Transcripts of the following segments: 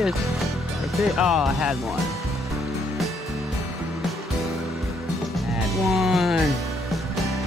is. Oh, I had one. Had one.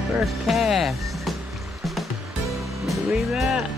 First cast. Can you believe that?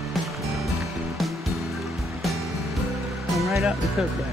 Come right up and took that,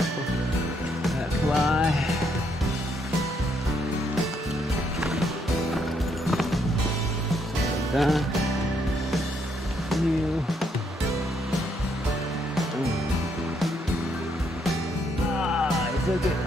that fly. Done. You. Took it.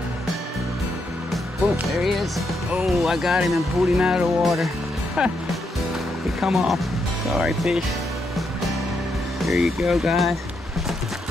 Oh, there he is. Oh, I got him and pulled him out of the water. he come off. Sorry, fish. There you go, guys.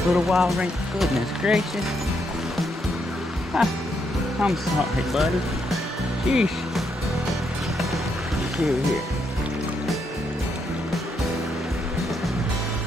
Little wild ring. Goodness gracious. I'm sorry, buddy. Sheesh. Here, here.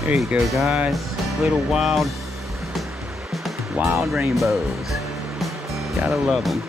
There you go, guys. Little wild, wild rainbows. Gotta love them.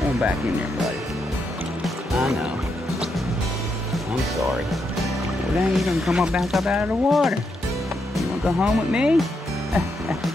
Going back in there, buddy. I know. I'm sorry. Well, then you're gonna come up back up out of the water. You wanna go home with me?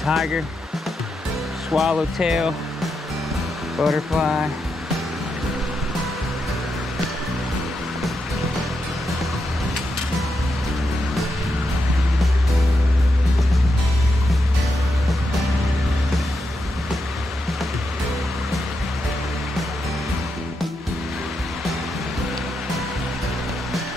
tiger, swallowtail, butterfly.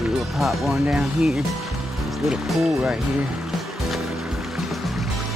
We'll pop one down here. This little pool right here.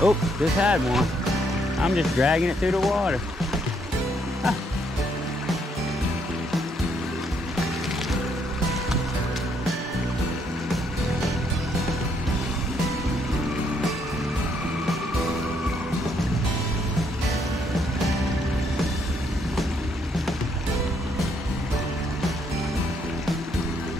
Oh, just had one. I'm just dragging it through the water.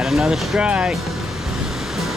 Had another strike.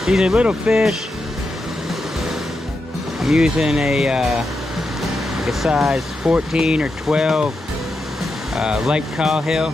He's a little fish. I'm using a, uh, like a size 14 or 12 uh, Light Cahill.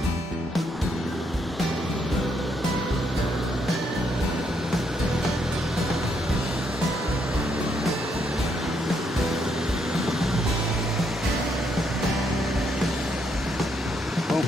Oh.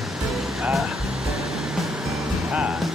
Ah. ah.